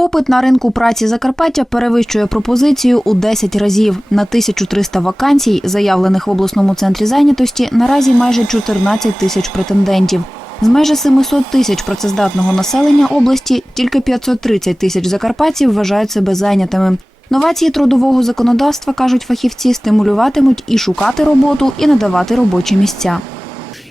Попит на ринку праці Закарпаття перевищує пропозицію у 10 разів. На 1300 вакансій, заявлених в обласному центрі зайнятості, наразі майже 14 тисяч претендентів. З майже 700 тисяч працездатного населення області тільки 530 тисяч закарпатців вважають себе зайнятими. Новації трудового законодавства, кажуть фахівці, стимулюватимуть і шукати роботу, і надавати робочі місця.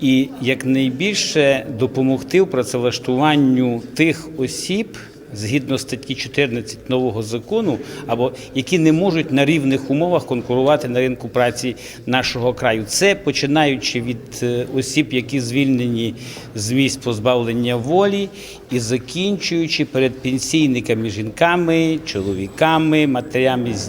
і якнайбільше допомогти в працевлаштуванню тих осіб згідно статті 14 нового закону, або які не можуть на рівних умовах конкурувати на ринку праці нашого краю. Це починаючи від е, осіб, які звільнені з місць позбавлення волі, і закінчуючи перед пенсійниками, жінками, чоловіками, матерями з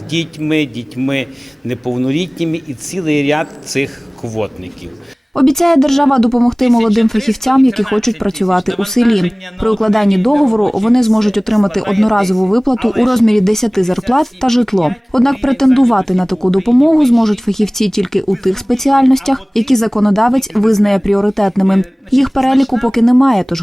дітьми, дітьми неповнолітніми і цілий ряд цих квотників. Обіцяє держава допомогти молодим фахівцям, які хочуть працювати у селі. При укладанні договору вони зможуть отримати одноразову виплату у розмірі 10 зарплат та житло. Однак претендувати на таку допомогу зможуть фахівці тільки у тих спеціальностях, які законодавець визнає пріоритетними. Їх переліку поки немає, тож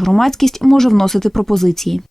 громадськість може вносити пропозиції.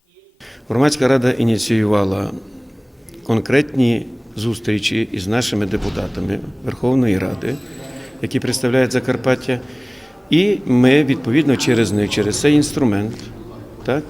Громадська рада ініціювала конкретні зустрічі із нашими депутатами Верховної Ради, які представляють Закарпаття, і ми відповідно через них, через цей інструмент, так,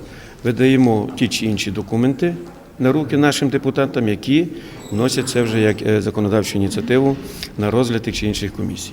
видаємо ті чи інші документи на руки нашим депутатам, які вносять це вже як е, законодавчу ініціативу на розгляд тих чи інших комісій.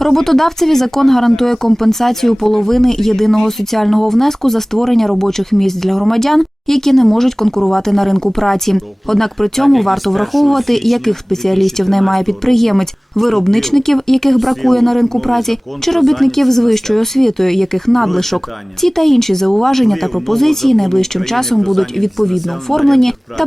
Роботодавцеві закон гарантує компенсацію половини єдиного соціального внеску за створення робочих місць для громадян, які не можуть конкурувати на ринку праці. Однак при цьому варто враховувати, яких спеціалістів наймає підприємець, виробничників, яких бракує на ринку праці, чи робітників з вищою освітою, яких надлишок. Ці та інші зауваження та пропозиції найближчим часом будуть відповідно оформлені та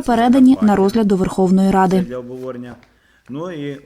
передані на розгляд до Верховної Ради. Ну і